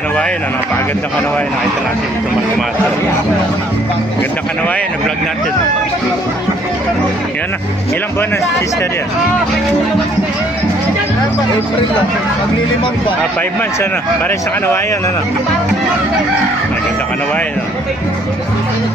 Kanawayan, ano? Napakagandang kanawayan. Nakita natin dito mga master. Gandang kanawayan, na-vlog natin. Yan na. Ilang buwan na sister yan? April lang. Maglilimang ba? Ah, five months, ano? Pare sa kanawayan, ano? Maganda kanawayan, ano?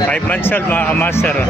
Five months old, mga kamaster. oh.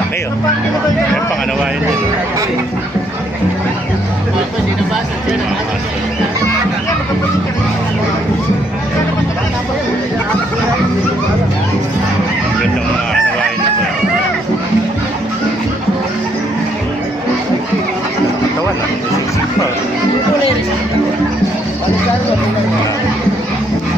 Laki, oh. Yan pa kanawayan din. oh.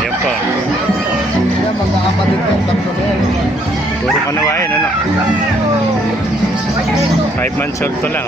Yan pa. Yan, magkakapatid ko yung tatlo na yan. Puro ano? Five months old pa lang.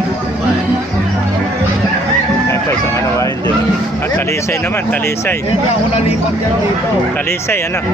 Talisay naman, talisay. Yun nga, ako nalipat yan dito. Talisay, ano?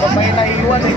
So, may naiwan eh.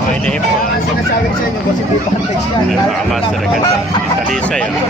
May naiwan po. Kaya sinasabi ko sa inyo, kasi di pa text yan. Ay, baka master agad ah. sa talisay. Ano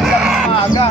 maaga.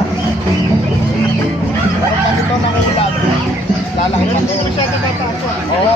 Pero pag ito nang ulan, lalaki pa ko.